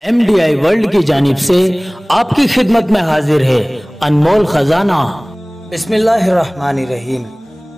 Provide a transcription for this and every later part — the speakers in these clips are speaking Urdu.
ایم ڈی آئی ورلڈ کی جانب سے آپ کی خدمت میں حاضر ہے انمول خزانہ۔ بسم اللہ الرحمن الرحیم۔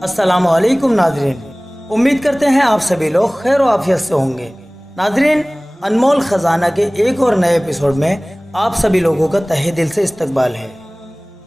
السلام علیکم ناظرین۔ امید کرتے ہیں آپ سبھی لوگ خیر و عافیت سے ہوں گے۔ ناظرین، انمول خزانہ کے ایک اور نئے ایپیسوڈ میں آپ سبھی لوگوں کا تہہ دل سے استقبال ہے۔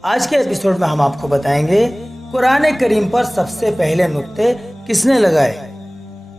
آج کے ایپیسوڈ میں ہم آپ کو بتائیں گے، قرآن کریم پر سب سے پہلے نقطے کس نے لگائے؟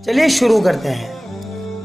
چلیے شروع کرتے ہیں۔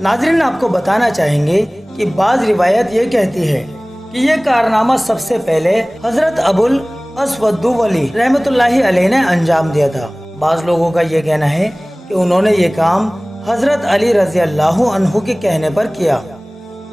ناظرین، آپ کو بتانا چاہیں گے کہ بعض روایت یہ کہتی ہے کہ یہ کارنامہ سب سے پہلے حضرت ابو الاسودو ولی رحمت اللہ علیہ نے انجام دیا تھا۔ بعض لوگوں کا یہ کہنا ہے کہ انہوں نے یہ کام حضرت علی رضی اللہ عنہ کے کہنے پر کیا۔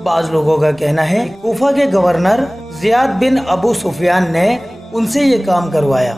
بعض لوگوں کا کہنا ہے کوفہ کے گورنر زیاد بن ابو سفیان نے ان سے یہ کام کروایا۔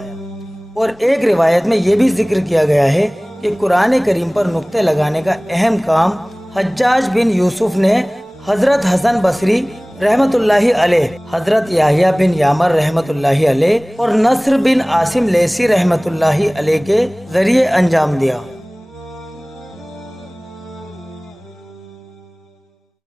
اور ایک روایت میں یہ بھی ذکر کیا گیا ہے کہ قرآن کریم پر نقطے لگانے کا اہم کام حجاج بن یوسف نے حضرت حسن بصری رحمت اللہ علیہ، حضرت یاہیا بن یامر رحمت اللہ علیہ اور نصر بن عاصم لیسی رحمت اللہ علیہ کے ذریعے انجام دیا۔